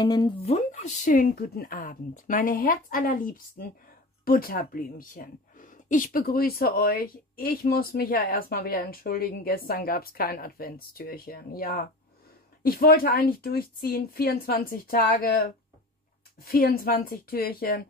Einen wunderschönen guten Abend, meine herzallerliebsten Butterblümchen. Ich begrüße euch. Ich muss mich ja erstmal wieder entschuldigen. Gestern gab es kein Adventstürchen. Ja, ich wollte eigentlich durchziehen. 24 Tage, 24 Türchen.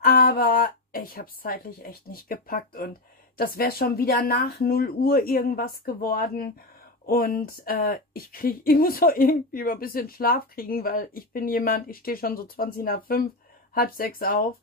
Aber ich habe es zeitlich echt nicht gepackt. Und das wäre schon wieder nach 0 Uhr irgendwas geworden. Und äh, ich krieg, ich muss auch irgendwie mal ein bisschen Schlaf kriegen, weil ich bin jemand, ich stehe schon so 20 nach 5, halb sechs auf.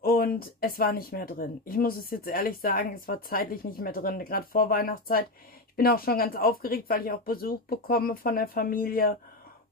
Und es war nicht mehr drin. Ich muss es jetzt ehrlich sagen, es war zeitlich nicht mehr drin. Gerade vor Weihnachtszeit. Ich bin auch schon ganz aufgeregt, weil ich auch Besuch bekomme von der Familie.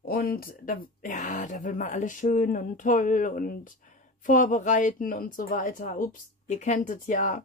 Und da, ja, da will man alles schön und toll und vorbereiten und so weiter. Ups, ihr kennt es ja.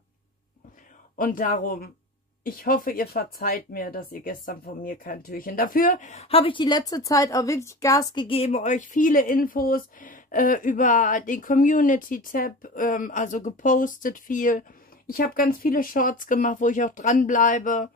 Und darum ich hoffe, ihr verzeiht mir, dass ihr gestern von mir kein Türchen. Dafür habe ich die letzte Zeit auch wirklich Gas gegeben, euch viele Infos äh, über den Community-Tab, ähm, also gepostet viel. Ich habe ganz viele Shorts gemacht, wo ich auch dranbleibe,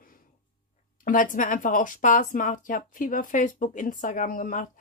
weil es mir einfach auch Spaß macht. Ich habe viel über Facebook, Instagram gemacht.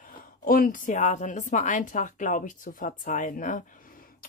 Und ja, dann ist mal ein Tag, glaube ich, zu verzeihen. Ne?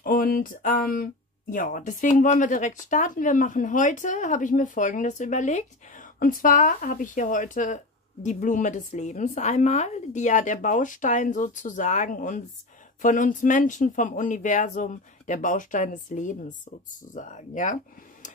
Und ähm, ja, deswegen wollen wir direkt starten. Wir machen heute, habe ich mir Folgendes überlegt. Und zwar habe ich hier heute die Blume des Lebens einmal, die ja der Baustein sozusagen uns von uns Menschen, vom Universum, der Baustein des Lebens sozusagen, ja.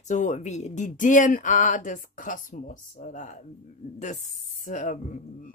So wie die DNA des Kosmos oder des ähm,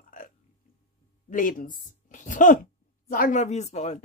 Lebens. Sagen wir, wie es wollen.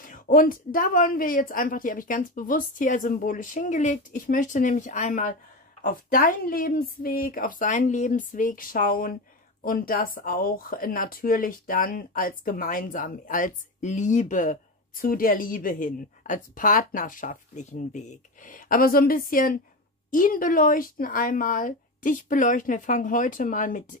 Und da wollen wir jetzt einfach, die habe ich ganz bewusst hier symbolisch hingelegt. Ich möchte nämlich einmal auf deinen Lebensweg, auf seinen Lebensweg schauen und das auch natürlich dann als gemeinsam, als Liebe zu der Liebe hin, als partnerschaftlichen Weg. Aber so ein bisschen ihn beleuchten einmal, dich beleuchten. Wir fangen heute mal mit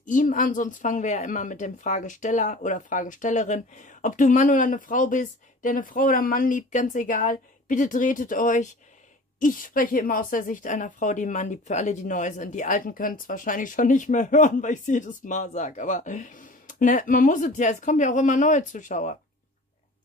ihm an, sonst fangen wir ja immer mit dem Fragesteller oder Fragestellerin. Ob du Mann oder eine Frau bist, der eine Frau oder Mann liebt, ganz egal. Bitte tretet euch. Ich spreche immer aus der Sicht einer Frau, die einen Mann liebt, für alle, die neu sind. Die Alten können es wahrscheinlich schon nicht mehr hören, weil ich es jedes Mal sage. Aber ne, man muss es ja, es kommen ja auch immer neue Zuschauer.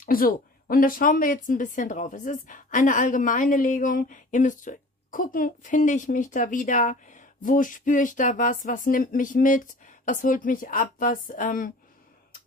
So, und da schauen wir jetzt ein bisschen drauf. Es ist eine allgemeine Legung. Ihr müsst gucken, finde ich mich da wieder wo spüre ich da was, was nimmt mich mit, was holt mich ab, was, ähm,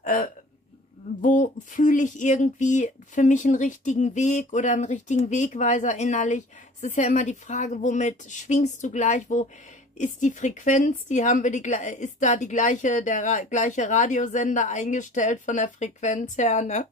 äh, wo fühle ich irgendwie für mich einen richtigen Weg oder einen richtigen Wegweiser innerlich. Es ist ja immer die Frage, womit schwingst du gleich, wo ist die Frequenz, die haben wir die ist da die gleiche der gleiche Radiosender eingestellt von der Frequenz her, ne?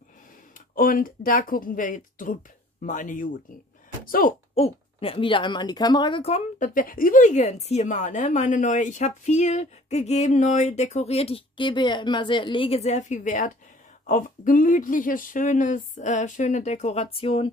Und da gucken wir jetzt drüb, meine Juden. So, oh, wieder einmal an die Kamera gekommen. Wär, übrigens hier mal, ne, meine neue, ich habe viel gegeben, neu dekoriert. Ich gebe ja immer sehr, lege sehr viel Wert auf gemütliches, schönes, äh, schöne Dekoration.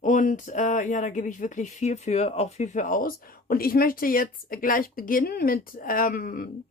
Und äh, ja, da gebe ich wirklich viel für, auch viel für aus. Und ich möchte jetzt gleich beginnen mit ähm,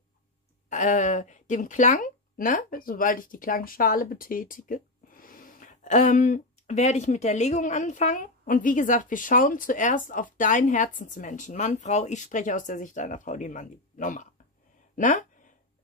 äh, dem Klang, ne, sobald ich die Klangschale betätige. Ähm, werde ich mit der Legung anfangen. Und wie gesagt, wir schauen zuerst auf dein Herzensmenschen. Mann, Frau, ich spreche aus der Sicht deiner Frau, die Mann liebt. Normal. Ne?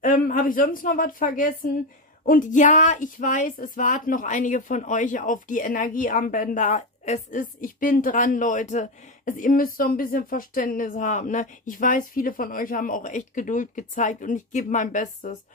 Ähm, Habe ich sonst noch was vergessen? Und ja, ich weiß, es warten noch einige von euch auf die Energiearmbänder. Es ist, ich bin dran, Leute. Es, ihr müsst so ein bisschen Verständnis haben. Ne? Ich weiß, viele von euch haben auch echt Geduld gezeigt und ich gebe mein Bestes.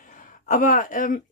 Aber ähm,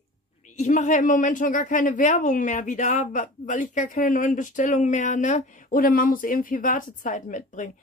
ich mache ja im Moment schon gar keine Werbung mehr wieder, weil ich gar keine neuen Bestellungen mehr, ne? Oder man muss eben viel Wartezeit mitbringen.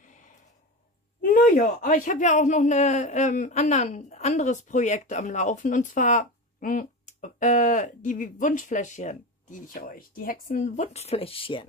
Naja, aber ich habe ja auch noch ein ähm, anderen, anderes Projekt am Laufen und zwar mh, hm, äh, die Wunschfläschchen, die ich euch, die Hexenwunschfläschchen.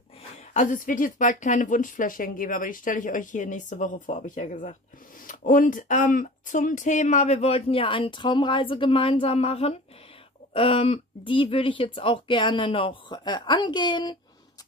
Also es wird jetzt bald kleine Wunschfläschchen geben, aber die stelle ich euch hier nächste Woche vor, habe ich ja gesagt. Und ähm, zum Thema, wir wollten ja eine Traumreise gemeinsam machen. Ähm, die würde ich jetzt auch gerne noch äh, angehen.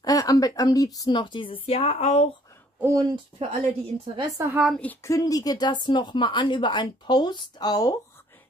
Äh, am, am liebsten noch dieses Jahr auch. Und für alle, die Interesse haben, ich kündige das nochmal an über einen Post auch.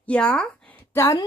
Ja, dann,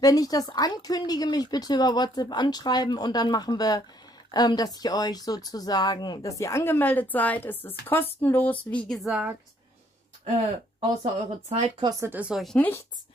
wenn ich das ankündige, mich bitte über WhatsApp anschreiben und dann machen wir, ähm, dass ich euch sozusagen, dass ihr angemeldet seid. Es ist kostenlos, wie gesagt. Äh, außer eure Zeit kostet es euch nichts.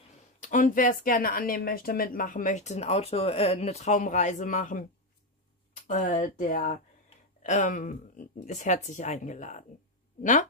Und wer es gerne annehmen möchte, mitmachen möchte, ein Auto, äh, eine Traumreise machen, äh, der ähm, ist herzlich eingeladen. Ne?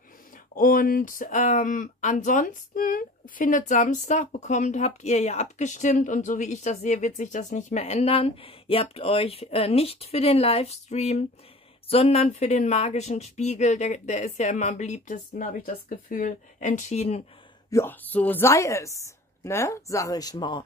Und ähm, ansonsten findet Samstag, bekommt, habt ihr ja abgestimmt und so wie ich das sehe, wird sich das nicht mehr ändern. Ihr habt euch äh, nicht für den Livestream, sondern für den magischen Spiegel, der, der ist ja immer am beliebtesten, habe ich das Gefühl, entschieden. Ja, so sei es, ne, sag ich mal.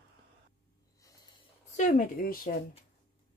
So, mit Öchen.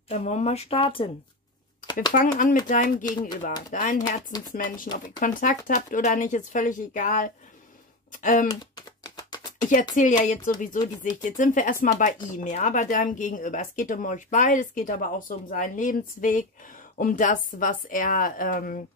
Dann wollen wir starten. Wir fangen an mit deinem Gegenüber, deinen Herzensmenschen. Ob ihr Kontakt habt oder nicht, ist völlig egal. Ähm, ich erzähle ja jetzt sowieso die Sicht. Jetzt sind wir erstmal bei ihm, ja, bei deinem Gegenüber. Es geht um euch beide, es geht aber auch so um seinen Lebensweg, um das, was er, ähm,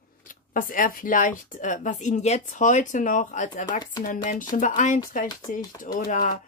was er vielleicht, äh, was ihn jetzt heute noch als erwachsenen Menschen beeinträchtigt oder,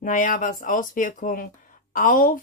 naja, was Auswirkungen auf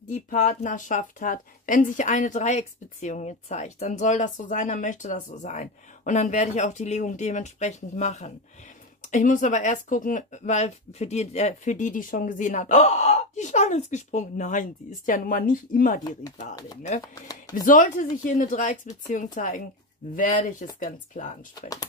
die Partnerschaft hat, wenn sich eine Dreiecksbeziehung jetzt zeigt, dann soll das so sein, dann möchte das so sein. Und dann werde ich auch die Legung dementsprechend machen. Ich muss aber erst gucken, weil für die, äh, für die, die schon gesehen haben, oh, die Schlange ist gesprungen. Nein, sie ist ja nun mal nicht immer die Rivalin. Ne? Sollte sich hier eine Dreiecksbeziehung zeigen, werde ich es ganz klar ansprechen.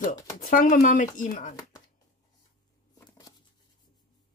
So, jetzt fangen wir mal mit ihm an.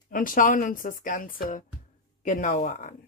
Und schauen uns das Ganze genauer an.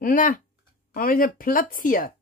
Na, habe ich einen Platz hier?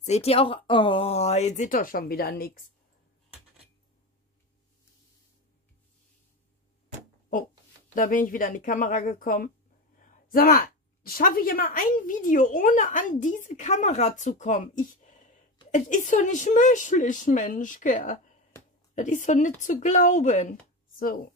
Seht ihr auch? Oh, ihr seht doch schon wieder nichts. Oh, da bin ich wieder an die Kamera gekommen. Sag mal, schaffe ich immer ein Video, ohne an diese Kamera zu kommen. Ich, es ist doch nicht möglich, Mensch, gell. Das ist doch nicht zu glauben. So.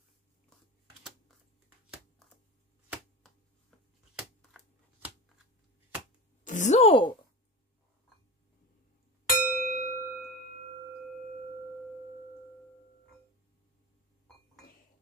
So.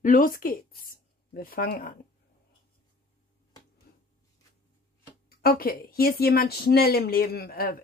Los geht's. Wir fangen an. Okay, hier ist jemand schnell im Leben. Äh,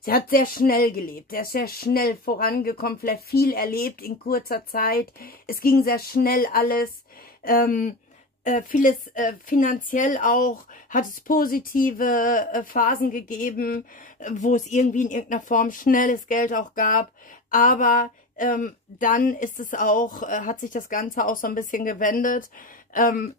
sie hat sehr schnell gelebt. Er ist sehr schnell vorangekommen, vielleicht viel erlebt in kurzer Zeit. Es ging sehr schnell alles. Ähm, äh, vieles äh, finanziell auch, hat es positive äh, Phasen gegeben, wo es irgendwie in irgendeiner Form schnelles Geld auch gab. Aber ähm, dann ist es auch, äh, hat sich das Ganze auch so ein bisschen gewendet. Ähm,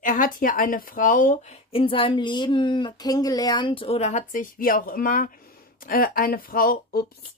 er hat hier eine Frau in seinem Leben kennengelernt oder hat sich, wie auch immer, äh, eine Frau, ups,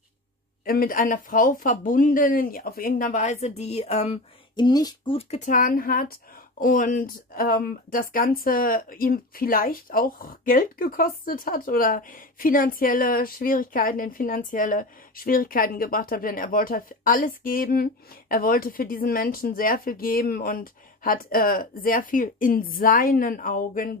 äh, mit einer Frau verbunden, auf irgendeiner Weise, die ähm, ihm nicht gut getan hat und ähm, das Ganze ihm vielleicht auch Geld gekostet hat oder finanzielle Schwierigkeiten in finanzielle Schwierigkeiten gebracht hat, denn er wollte alles geben, er wollte für diesen Menschen sehr viel geben und hat äh, sehr viel in seinen Augen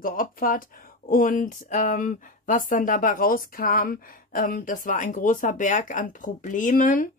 geopfert. Und ähm, was dann dabei rauskam, ähm, das war ein großer Berg an Problemen.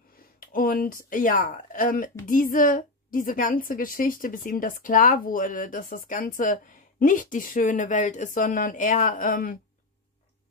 Und ja, ähm, diese diese ganze Geschichte, bis ihm das klar wurde, dass das Ganze nicht die schöne Welt ist, sondern eher ähm,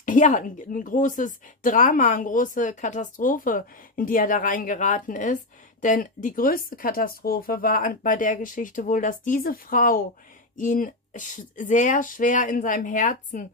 ja, ein, ein, großes Drama, eine große Katastrophe, in die er da reingeraten ist. Denn die größte Katastrophe war an, bei der Geschichte wohl, dass diese Frau ihn sch sehr schwer in seinem Herzen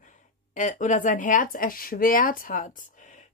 äh, oder sein Herz erschwert hat.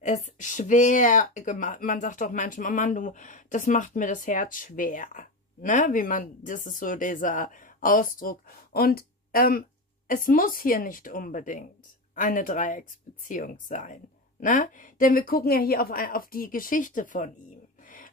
Es schwer gemacht. Man sagt doch manchmal, Mann, du, das macht mir das Herz schwer ne, wie man, das ist so dieser Ausdruck. Und ähm, es muss hier nicht unbedingt eine Dreiecksbeziehung sein, ne, denn wir gucken ja hier auf, auf die Geschichte von ihm.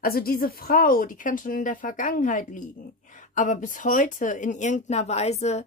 Also diese Frau, die kann schon in der Vergangenheit liegen, aber bis heute in irgendeiner Weise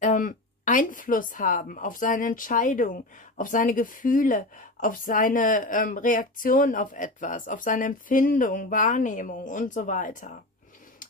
ähm, Einfluss haben auf seine Entscheidung, auf seine Gefühle, auf seine ähm, Reaktion auf etwas, auf seine Empfindung, Wahrnehmung und so weiter.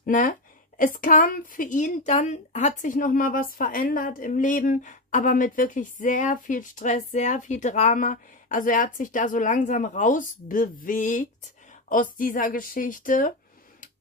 Ne? Es kam für ihn, dann hat sich noch mal was verändert im Leben, aber mit wirklich sehr viel Stress, sehr viel Drama. Also er hat sich da so langsam rausbewegt aus dieser Geschichte.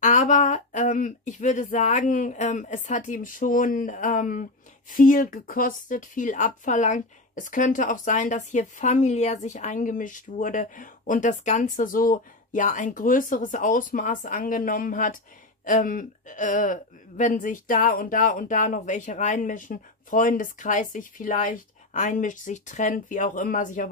Aber ähm, ich würde sagen, ähm, es hat ihm schon ähm, viel gekostet, viel abverlangt. Es könnte auch sein, dass hier familiär sich eingemischt wurde und das Ganze so ja ein größeres Ausmaß angenommen hat, ähm, äh, wenn sich da und da und da noch welche reinmischen, Freundeskreis sich vielleicht einmischt, sich trennt, wie auch immer, sich auf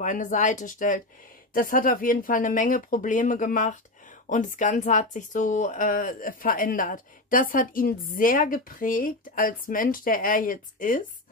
eine Seite stellt. Das hat auf jeden Fall eine Menge Probleme gemacht und das Ganze hat sich so äh, verändert. Das hat ihn sehr geprägt als Mensch, der er jetzt ist.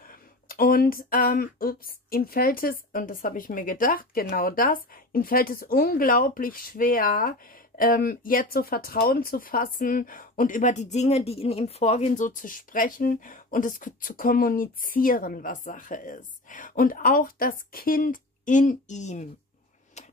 Und ähm, ups, ihm fällt es, und das habe ich mir gedacht, genau das, ihm fällt es unglaublich schwer, ähm, jetzt so Vertrauen zu fassen und über die Dinge, die in ihm vorgehen, so zu sprechen und es zu kommunizieren, was Sache ist. Und auch das Kind in ihm,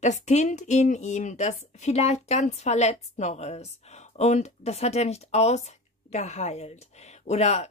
das Kind in ihm, das vielleicht ganz verletzt noch ist und das hat er nicht ausgeheilt oder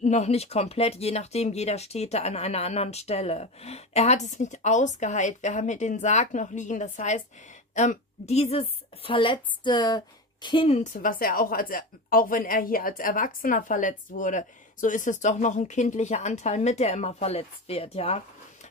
noch nicht komplett, je nachdem, jeder steht da an einer anderen Stelle. Er hat es nicht ausgeheilt. Wir haben hier den Sarg noch liegen. Das heißt, ähm, dieses verletzte Kind, was er auch als, auch wenn er hier als Erwachsener verletzt wurde, so ist es doch noch ein kindlicher Anteil mit, der immer verletzt wird, ja.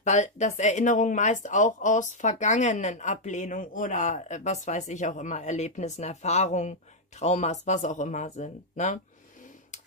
Weil das Erinnerungen meist auch aus vergangenen Ablehnungen oder äh, was weiß ich auch immer, Erlebnissen, Erfahrungen, Traumas, was auch immer sind, ne.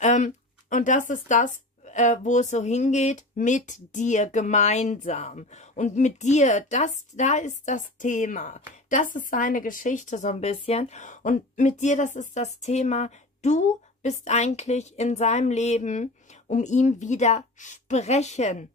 Ähm, und das ist das, äh, wo es so hingeht, mit dir gemeinsam. Und mit dir, das, da ist das Thema. Das ist seine Geschichte so ein bisschen. Und mit dir, das ist das Thema. Du bist eigentlich in seinem Leben, um ihm wieder Sprechen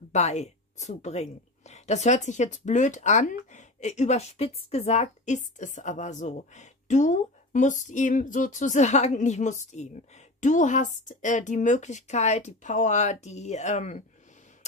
beizubringen. Das hört sich jetzt blöd an, äh, überspitzt gesagt ist es aber so. Du musst ihm sozusagen, nicht musst ihm, du hast äh, die Möglichkeit, die Power, die, ähm,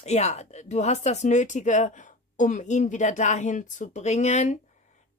ja, du hast das Nötige, um ihn wieder dahin zu bringen,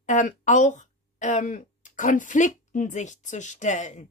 ähm, auch ähm, Konflikten sich zu stellen.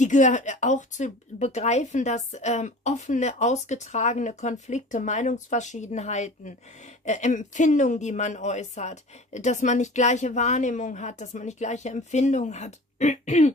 Die gehört auch zu begreifen, dass ähm, offene, ausgetragene Konflikte, Meinungsverschiedenheiten, äh, Empfindungen, die man äußert, dass man nicht gleiche Wahrnehmung hat, dass man nicht gleiche Empfindung hat,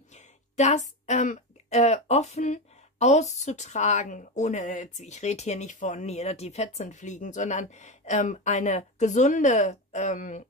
das ähm, äh, offen auszutragen, ohne, ich rede hier nicht von, die Fetzen fliegen, sondern ähm, eine gesunde ähm,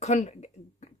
Kon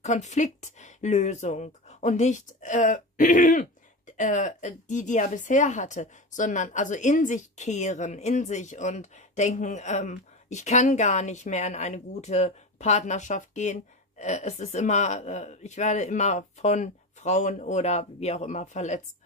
Konfliktlösung und nicht äh, äh, die, die er bisher hatte, sondern also in sich kehren, in sich und denken, ähm, ich kann gar nicht mehr in eine gute Partnerschaft gehen. Äh, es ist immer, äh, ich werde immer von Frauen oder wie auch immer verletzt.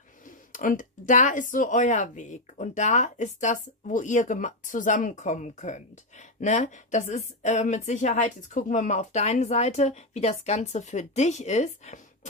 Und da ist so euer Weg. Und da ist das, wo ihr zusammenkommen könnt. Ne? Das ist äh, mit Sicherheit, jetzt gucken wir mal auf deine Seite, wie das Ganze für dich ist.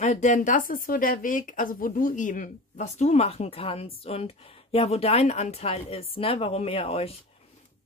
Äh, denn das ist so der Weg, also wo du ihm, was du machen kannst und ja, wo dein Anteil ist, ne? warum ihr euch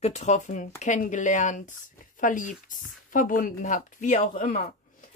getroffen, kennengelernt, verliebt, verbunden habt, wie auch immer.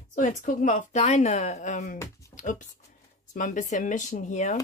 So, jetzt gucken wir auf deine, ähm, ups, jetzt mal ein bisschen mischen hier.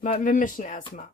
Wir mischen erstmal.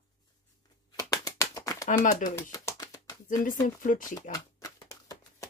Einmal durch. Ist ein bisschen flutschiger.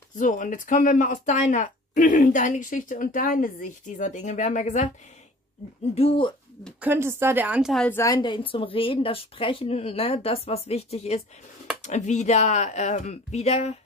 So, und jetzt kommen wir mal auf deine, deine Geschichte und deine Sicht dieser Dinge. Wir haben ja gesagt, du könntest da der Anteil sein, der ihn zum Reden, das Sprechen, ne, das, was wichtig ist, wieder, ähm, wieder,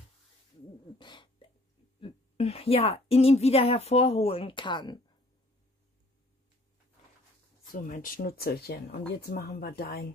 ja, in ihm wieder hervorholen kann. So, mein Schnutzelchen. Und jetzt machen wir dein,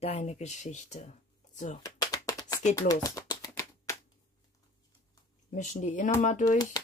deine Geschichte. So, es geht los. Mischen die eh nochmal durch.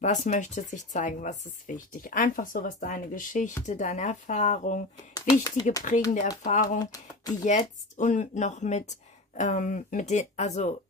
Was möchte sich zeigen? Was ist wichtig? Einfach so, was deine Geschichte, deine Erfahrung, wichtige, prägende Erfahrung, die jetzt und noch mit, ähm, mit den, also,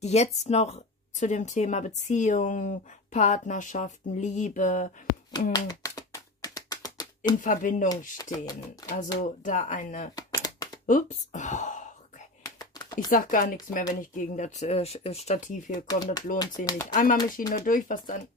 die jetzt noch zu dem Thema Beziehungen, Partnerschaften, Liebe, mh, mm, in Verbindung stehen. Also da eine... Ups. Oh, okay. Ich sag gar nichts mehr, wenn ich gegen das äh, äh, Stativ hier komme. Das lohnt sich nicht. Einmal mische ich nur durch, was dann...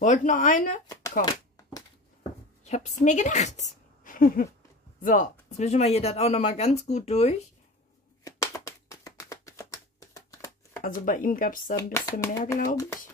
Wollt noch eine? Komm. Ich hab's mir gedacht. so, jetzt mischen wir hier das auch nochmal ganz gut durch. Also bei ihm gab es da ein bisschen mehr, glaube ich.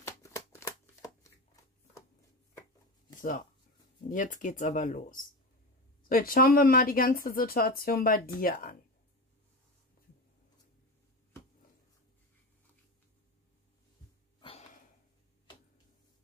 So. Jetzt geht's aber los. So, jetzt schauen wir mal die ganze Situation bei dir an.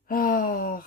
Ach.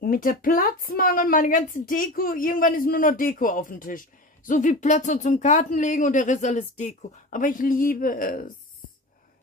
Mit der Platzmangel, meine ganze Deko, irgendwann ist nur noch Deko auf dem Tisch. So viel Platz noch zum Kartenlegen und der Rest alles Deko. Aber ich liebe es.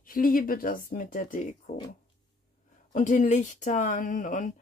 Ich liebe das mit der Deko. Und den Lichtern und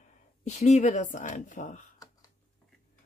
ich liebe das einfach.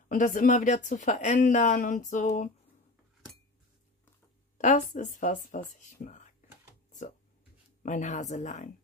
Und das immer wieder zu verändern und so. Das ist was, was ich mag. So, mein Haselein.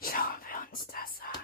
Schauen wir uns das an.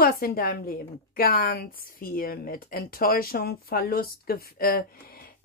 Hast in deinem Leben ganz viel mit Enttäuschung, Verlust, äh,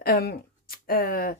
ähm, äh,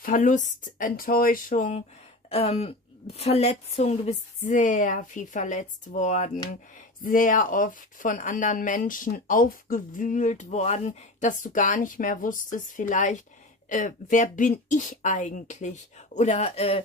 Verlust, Enttäuschung, ähm, Verletzung, du bist sehr viel verletzt worden, sehr oft von anderen Menschen aufgewühlt worden, dass du gar nicht mehr wusstest, vielleicht, äh, wer bin ich eigentlich? Oder äh,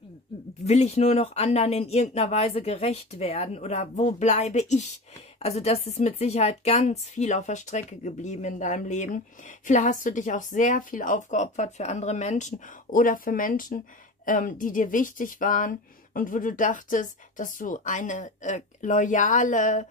will ich nur noch anderen in irgendeiner Weise gerecht werden? Oder wo bleibe ich? Also das ist mit Sicherheit ganz viel auf der Strecke geblieben in deinem Leben. Vielleicht hast du dich auch sehr viel aufgeopfert für andere Menschen oder für Menschen, ähm, die dir wichtig waren und wo du dachtest, dass du eine äh, loyale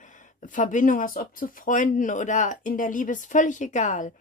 Verbindung hast, ob zu Freunden oder in der Liebe, ist völlig egal.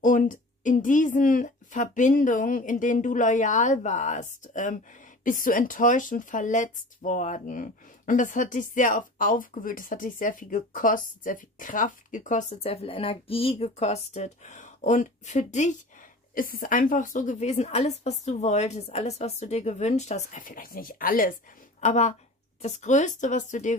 Und in diesen Verbindungen, in denen du loyal warst, ähm, bist du enttäuscht und verletzt worden. Und das hat dich sehr oft aufgewühlt, das hat dich sehr viel gekostet, sehr viel Kraft gekostet, sehr viel Energie gekostet. Und für dich ist es einfach so gewesen, alles, was du wolltest, alles, was du dir gewünscht hast, äh, vielleicht nicht alles, aber das Größte, was du dir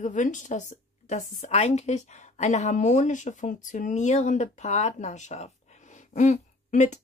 gewünscht hast, das ist eigentlich eine harmonische, funktionierende Partnerschaft. Hm, mit,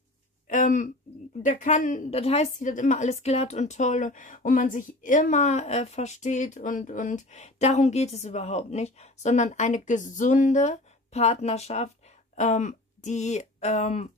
ähm, da kann, das heißt, das immer alles glatt und toll und man sich immer äh, versteht und, und darum geht es überhaupt nicht, sondern eine gesunde Partnerschaft, ähm, die ähm,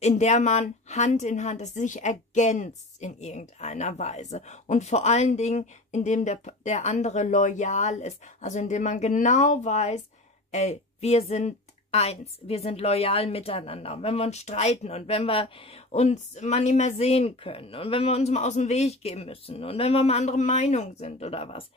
in der man Hand in Hand es sich ergänzt in irgendeiner Weise und vor allen Dingen, indem der, der andere loyal ist, also indem man genau weiß, ey, wir sind eins, wir sind loyal miteinander. Und wenn wir uns streiten und wenn wir uns mal nicht mehr sehen können und wenn wir uns mal aus dem Weg gehen müssen und wenn wir mal andere Meinung sind oder was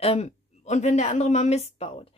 ähm, und wenn der andere mal Mist baut,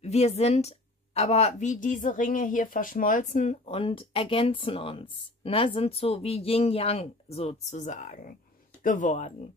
wir sind aber wie diese Ringe hier verschmolzen und ergänzen uns, ne, sind so wie Yin-Yang sozusagen geworden.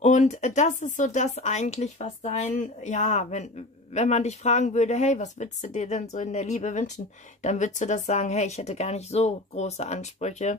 Und das ist so das eigentlich, was dein, ja, wenn, wenn man dich fragen würde, hey, was würdest du dir denn so in der Liebe wünschen, dann würdest du das sagen, hey, ich hätte gar nicht so große Ansprüche.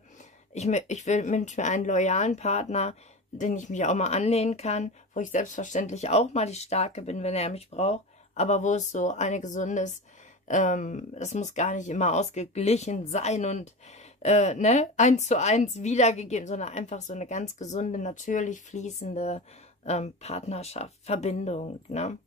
Ich, ich will, wünsche mir einen loyalen Partner, den ich mich auch mal anlehnen kann, wo ich selbstverständlich auch mal die Starke bin, wenn er mich braucht, aber wo es so eine gesundes ähm, das muss gar nicht immer ausgeglichen sein und äh, ne, eins zu eins wiedergegeben, sondern einfach so eine ganz gesunde, natürlich fließende ähm, Partnerschaft, Verbindung. Ne?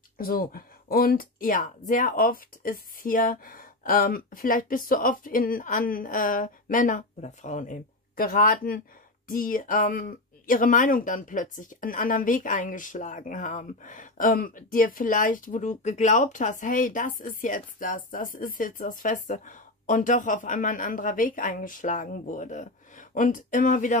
So, und ja, sehr oft ist hier, ähm, vielleicht bist du oft in, an äh, Männer oder Frauen eben geraten, die ähm, ihre Meinung dann plötzlich einen anderen Weg eingeschlagen haben. Ähm, dir vielleicht, wo du geglaubt hast, hey, das ist jetzt das, das ist jetzt das Feste und doch auf einmal ein anderer Weg eingeschlagen wurde. Und immer wieder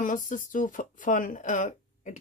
musstest du von äh,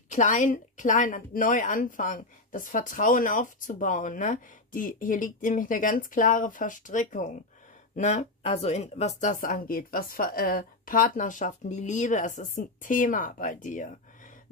klein, klein, neu anfangen, das Vertrauen aufzubauen. Ne? Die, hier liegt nämlich eine ganz klare Verstrickung. Ne? Also in, was das angeht, was äh, Partnerschaften, die Liebe, es ist ein Thema bei dir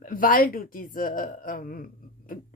weil du diese ähm,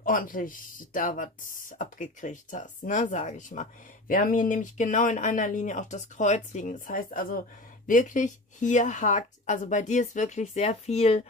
ordentlich da was abgekriegt hast, ne, sage ich mal. Wir haben hier nämlich genau in einer Linie auch das Kreuz liegen. Das heißt also wirklich, hier hakt, also bei dir ist wirklich sehr viel,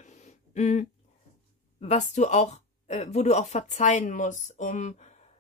mh, hm, was du auch, äh, wo du auch verzeihen musst, um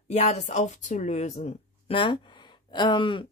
ja das aufzulösen, ne? Ähm,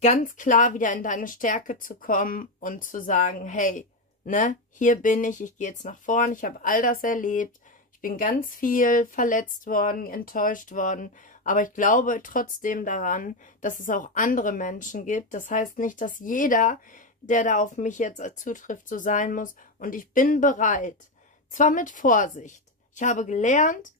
ganz klar wieder in deine Stärke zu kommen und zu sagen, hey, ne, hier bin ich, ich gehe jetzt nach vorn, ich habe all das erlebt, ich bin ganz viel verletzt worden, enttäuscht worden, aber ich glaube trotzdem daran, dass es auch andere Menschen gibt. Das heißt nicht, dass jeder, der da auf mich jetzt zutrifft, so sein muss. Und ich bin bereit, zwar mit Vorsicht, ich habe gelernt,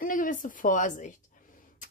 eine gewisse Vorsicht,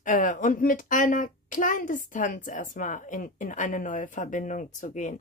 Äh, und mit einer kleinen Distanz erstmal in, in eine neue Verbindung zu gehen.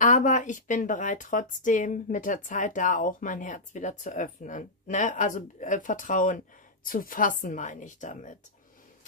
Aber ich bin bereit, trotzdem mit der Zeit da auch mein Herz wieder zu öffnen. Ne? Also äh, Vertrauen zu fassen, meine ich damit.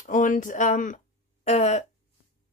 Und ähm, äh,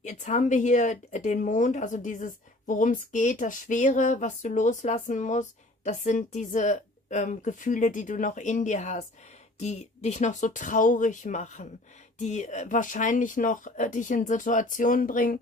jetzt haben wir hier den Mond, also dieses, worum es geht, das Schwere, was du loslassen musst, das sind diese ähm, Gefühle, die du noch in dir hast, die dich noch so traurig machen, die äh, wahrscheinlich noch äh, dich in Situationen bringen,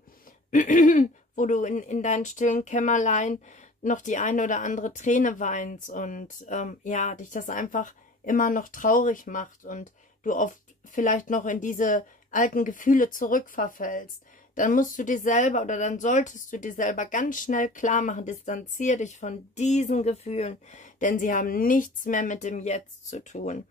wo du in, in deinen stillen Kämmerlein noch die eine oder andere Träne weinst und ähm, ja, dich das einfach immer noch traurig macht und du oft vielleicht noch in diese alten Gefühle zurückverfällst, dann musst du dir selber oder dann solltest du dir selber ganz schnell klar machen, distanzier dich von diesen Gefühlen, denn sie haben nichts mehr mit dem Jetzt zu tun.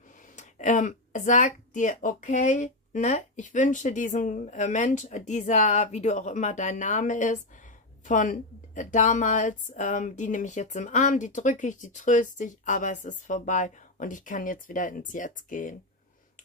Ähm, sag dir, okay, ne, ich wünsche diesem äh, Mensch, dieser, wie du auch immer dein Name ist, von äh, damals, ähm, die nehme ich jetzt im Arm, die drücke ich, die tröste ich, aber es ist vorbei und ich kann jetzt wieder ins Jetzt gehen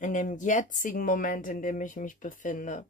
in dem jetzigen Moment, in dem ich mich befinde.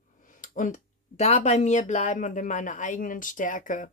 Und da bei mir bleiben und in meiner eigenen Stärke.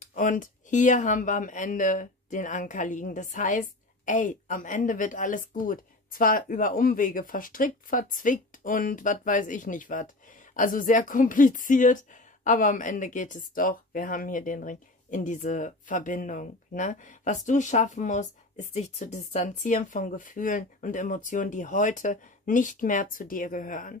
Und hier haben wir am Ende den Anker liegen. Das heißt, ey, am Ende wird alles gut. Zwar über Umwege, verstrickt, verzwickt und was weiß ich nicht was. Also sehr kompliziert, aber am Ende geht es doch. Wir haben hier den Ring in diese Verbindung. Ne? Was du schaffen musst, ist dich zu distanzieren von Gefühlen und Emotionen, die heute nicht mehr zu dir gehören.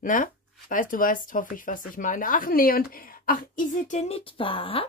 Ne? Weißt du, weißt, hoffe ich, was ich meine. Ach nee, und ach, ist es denn nicht wahr?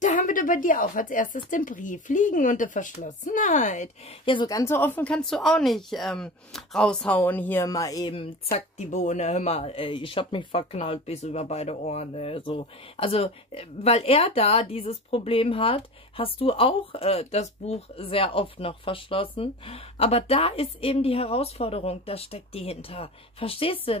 Da haben wir bei dir auch als erstes den Brief liegen und die Verschlossenheit. Ja, so ganz so offen kannst du auch nicht ähm, raushauen hier mal eben. Zack, die Bohne, hör mal, ey, ich hab mich verknallt bis über beide Ohren. Äh, so. Also, äh, weil er da dieses Problem hat, hast du auch äh, das Buch sehr oft noch verschlossen. Aber da ist eben die Herausforderung, da steckt die hinter. Verstehst du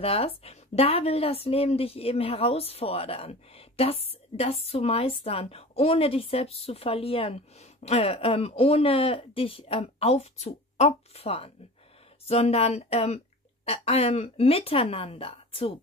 das? Da will das Leben dich eben herausfordern das, das zu meistern, ohne dich selbst zu verlieren, äh, ähm, ohne dich ähm, aufzuopfern, sondern ähm, äh, ähm, miteinander zu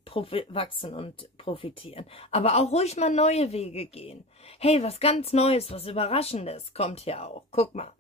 wachsen und profitieren. Aber auch ruhig mal neue Wege gehen. Hey, was ganz Neues, was Überraschendes kommt hier auch. Guck mal.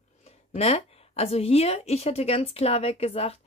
Ne? Also hier, ich hätte ganz klar weggesagt,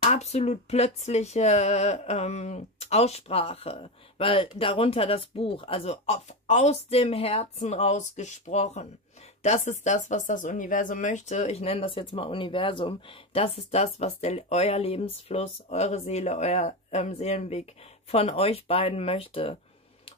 absolut plötzliche ähm, Aussprache, weil darunter das Buch, also auf, aus dem Herzen raus gesprochen. Das ist das, was das Universum möchte. Ich nenne das jetzt mal Universum. Das ist das, was der, euer Lebensfluss, eure Seele, euer ähm, Seelenweg von euch beiden möchte.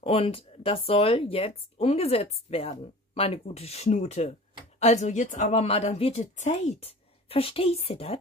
Und das soll jetzt umgesetzt werden, meine gute Schnute. Also jetzt aber mal, dann wird es Zeit. Verstehst du das?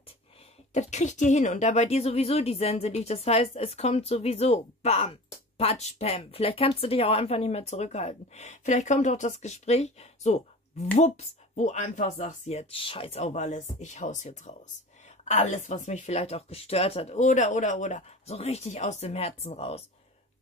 Das kriegt ihr hin. Und da bei dir sowieso die Sense liegt. Das heißt, es kommt sowieso. Bam. Patsch, Pam. Vielleicht kannst du dich auch einfach nicht mehr zurückhalten. Vielleicht kommt auch das Gespräch so, wups, wo einfach sagst jetzt, scheiß auf alles, ich hau's jetzt raus. Alles, was mich vielleicht auch gestört hat. Oder, oder, oder. So richtig aus dem Herzen raus.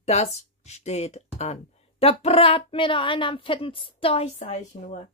Das steht an. Da brat mir doch einer am fetten Storch, sag ich nur.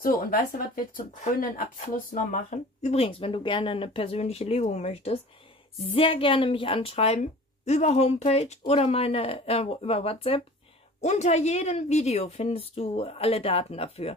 So, und weißt du, was wir zum grünen Abschluss noch machen? Übrigens, wenn du gerne eine persönliche Legung möchtest, sehr gerne mich anschreiben über Homepage oder meine äh, über WhatsApp. Unter jedem Video findest du alle Daten dafür.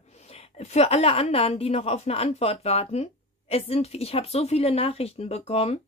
Für alle anderen, die noch auf eine Antwort warten, es sind, ich habe so viele Nachrichten bekommen.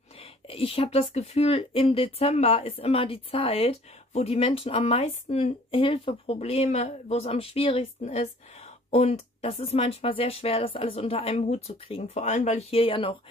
Ich habe das Gefühl, im Dezember ist immer die Zeit, wo die Menschen am meisten Hilfe, Probleme, wo es am schwierigsten ist. Und das ist manchmal sehr schwer, das alles unter einem Hut zu kriegen. Vor allem, weil ich hier ja noch,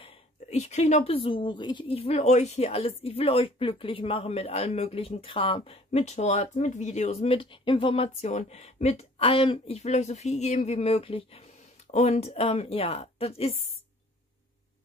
ich kriege noch Besuch. Ich, ich will euch hier alles, ich will euch glücklich machen mit allem möglichen Kram. Mit Shorts, mit Videos, mit Informationen, mit allem. Ich will euch so viel geben wie möglich. Und ähm, ja, das ist,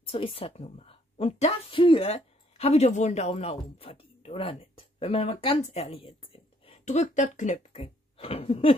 so ist das nun mal. Und dafür habe ich doch wohl einen Daumen nach oben verdient, oder nicht? Wenn wir mal ganz ehrlich jetzt sind. Drückt das Knöpfchen.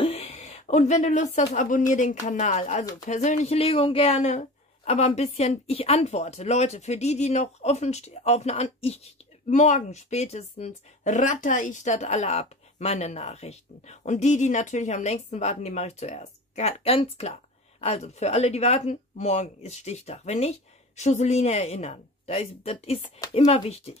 Und wenn du Lust hast, abonniere den Kanal. Also persönliche Legung gerne, aber ein bisschen, ich antworte. Leute, für die, die noch offen auf eine An ich morgen spätestens ratter ich das alle ab, meine Nachrichten. Und die, die natürlich am längsten warten, die mache ich zuerst. Ganz klar. Also für alle, die warten, morgen ist Stichtag. Wenn nicht, Schusseline erinnern. Das ist, das ist immer wichtig.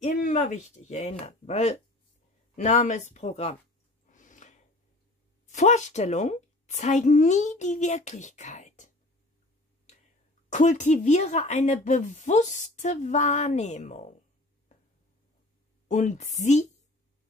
Immer wichtig erinnern, weil Name ist Programm. Vorstellungen zeigen nie die Wirklichkeit. Kultiviere eine bewusste Wahrnehmung und sieh,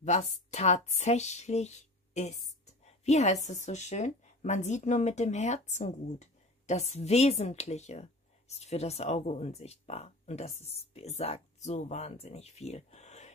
was tatsächlich ist. Wie heißt es so schön? Man sieht nur mit dem Herzen gut. Das Wesentliche ist für das Auge unsichtbar. Und das ist, sagt so wahnsinnig viel.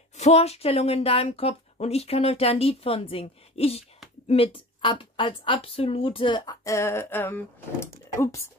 Vorstellung in deinem Kopf und ich kann euch da ein Lied von singen. Ich mit ab, als absolute, äh, ähm, ups,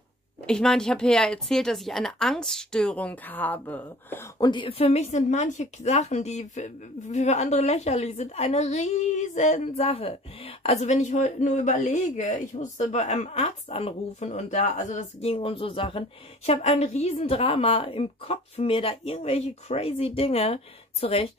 ich meine, ich habe ja erzählt, dass ich eine Angststörung habe. Und für mich sind manche Sachen, die für, für andere lächerlich sind, eine riesen Sache. Also wenn ich heute nur überlege, ich musste bei einem Arzt anrufen und da, also das ging um so Sachen. Ich habe ein Riesendrama im Kopf, mir da irgendwelche crazy Dinge zurecht.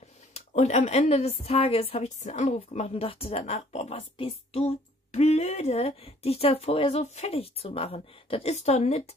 Und am Ende des Tages habe ich diesen Anruf gemacht und dachte danach, boah, was bist du blöde, dich da vorher so fertig zu machen. Das ist doch nicht,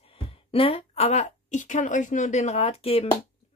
ne? Aber ich kann euch nur den Rat geben,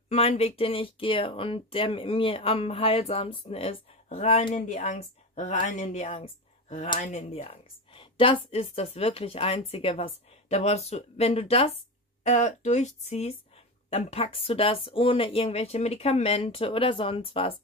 mein Weg, den ich gehe und der mir am heilsamsten ist, rein in die Angst, rein in die Angst, rein in die Angst. Das ist das wirklich Einzige, was, da brauchst du, wenn du das äh, durchziehst, dann packst du das ohne irgendwelche Medikamente oder sonst was.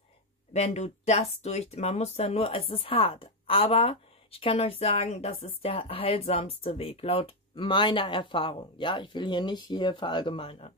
Wenn du das durch, man muss da nur, es ist hart, aber ich kann euch sagen, das ist der heilsamste Weg, laut meiner Erfahrung. Ja, ich will hier nicht hier verallgemeinern.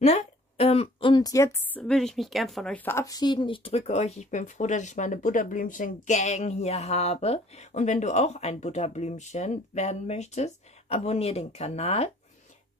Ne? Ähm, und jetzt würde ich mich gern von euch verabschieden. Ich drücke euch, ich bin froh, dass ich meine Butterblümchen-Gang hier habe. Und wenn du auch ein Butterblümchen werden möchtest, abonniere den Kanal,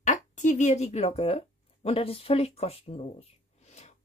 aktiviere die Glocke und das ist völlig kostenlos.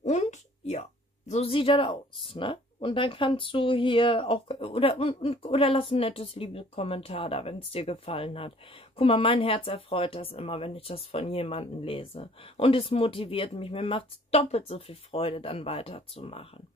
Und ja, so sieht das aus, ne? Und dann kannst du hier auch, oder, und, oder lass ein nettes, liebes Kommentar da, wenn es dir gefallen hat. Guck mal, mein Herz erfreut das immer, wenn ich das von jemandem lese. Und es motiviert mich, mir macht es doppelt so viel Freude, dann weiterzumachen.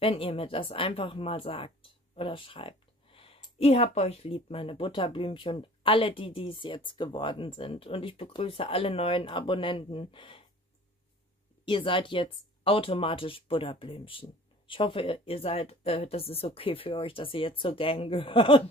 Wenn ihr mir das einfach mal sagt oder schreibt. Ich hab euch lieb, meine Butterblümchen und alle, die dies jetzt geworden sind. Und ich begrüße alle neuen Abonnenten. Ihr seid jetzt automatisch Butterblümchen. Ich hoffe, ihr seid, äh, das ist okay für euch, dass ihr jetzt zur Gang gehört.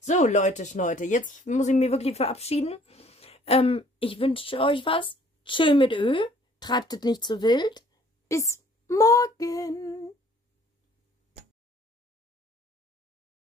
so, Leute, Schneute, jetzt muss ich mich wirklich verabschieden. Ähm, ich wünsche euch was. Schön mit Öl. Treibt es nicht zu wild. Bis morgen.